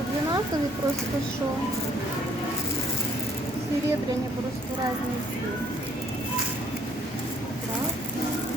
Одинакові просто що. Серебряні просто разные цвет. Красный.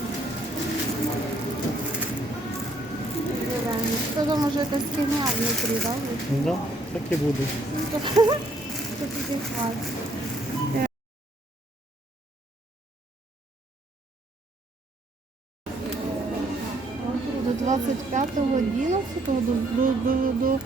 Зеленый. Кто думает, что это скиня внутри, да? вот? Да, так і буде. Что здесь хватит? До 25-го 11 до, до, до, до,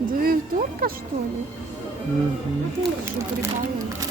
до вівторка, що ли? Мгм. Що прикалується?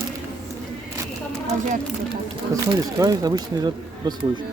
А як це так? Посмотри, с краю обычно лежат прослойки.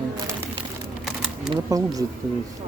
Надо поглубже то есть.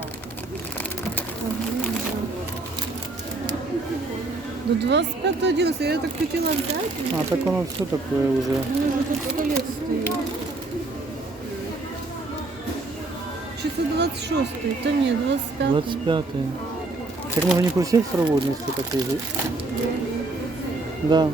До 25 11 я так хотіла взяти. А, так оно все такое уже. Воно вже тут 100 лет стоїть. Це 26-й? Та ні, 25-й. 25 Так можно не всех сыроводности такой же. Да.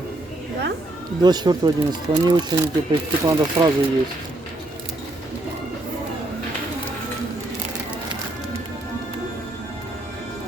Да? 24 11 Они очень, типа, их типа надо сразу есть.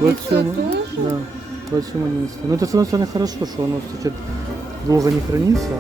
27, тоже? да, 27 11 Но это с одной стороны хорошо, что оно кстати, долго не хранится.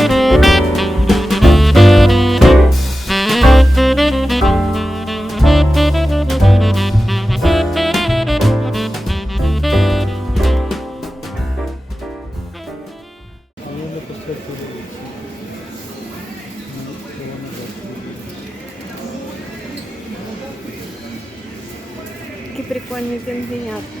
Такі прикольні пінгвінятка.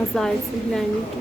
А зайці глянь які.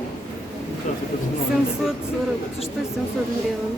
740, це що 700 гривень.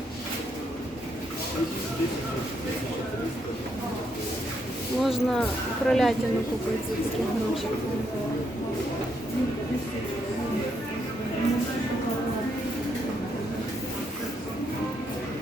Можна кролятину купити за такі гроші.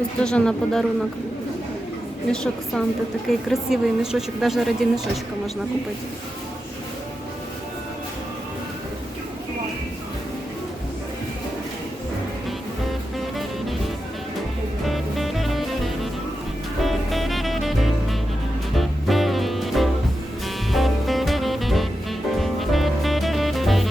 Ось теж на подарунок. Мішок Санти, такий красивий мішочок, навіть раді мішочка можна купити.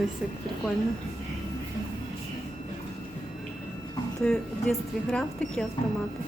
Дивись, як прикольно. Ти в дитинстві грав в такі автомати?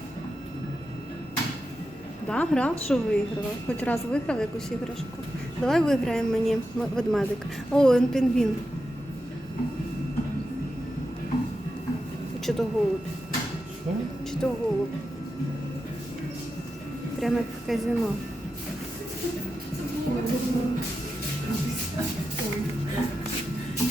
Да, грав, що виграв? Хоч раз виграв якусь іграшку. Давай виграємо мені ведмедик. О, він пінгвін. Чи то голубь? Що? Чи то голубь? Прямо як в казино.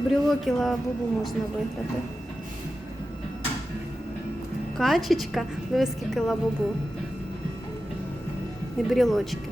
брілок і лабубу можна виграти. Качечка, дивись скільки лабубу. І брілочки.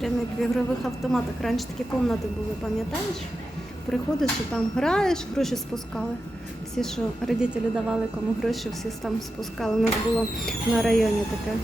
Прямо як в ігрових автоматах. Раніше такі кімнати були, пам'ятаєш? Приходиш і там граєш, гроші спускали. Всі, що родителі давали кому гроші, всі там спускали. У нас було на районі таке.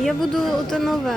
Я буду оте нове.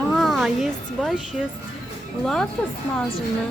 А, є, бачиш, є лата смажене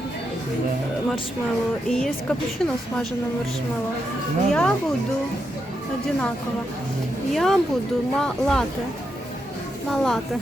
Да. маршмеллоу і є капучино смажене маршмеллоу. Я буду Одинаково. Я буду малати. Малати.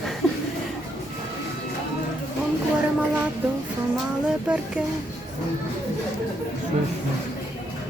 Гонкоре малато, фомале перке.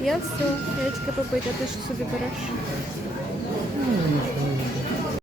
Я все, яєчка попити, ти що собі береш?